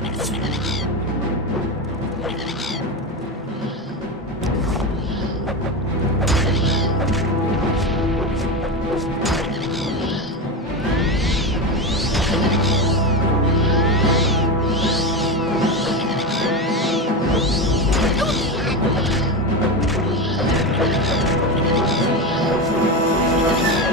Let's go.